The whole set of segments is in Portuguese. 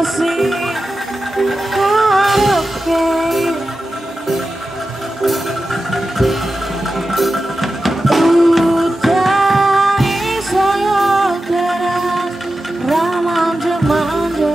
assim karaokê. Udahi sayonara ramanja manja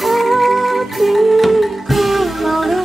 hatiku malu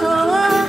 kawan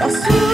kasih.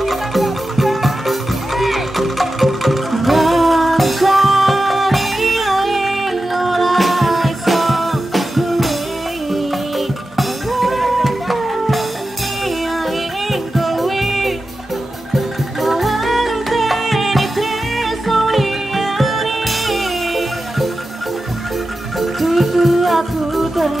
Thank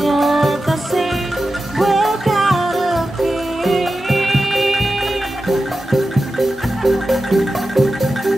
you.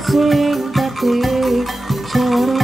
blessing that they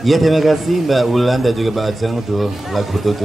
Ya terima kasih Mbak Wulan dan juga Mbak Ajeng untuk lagu bertutur.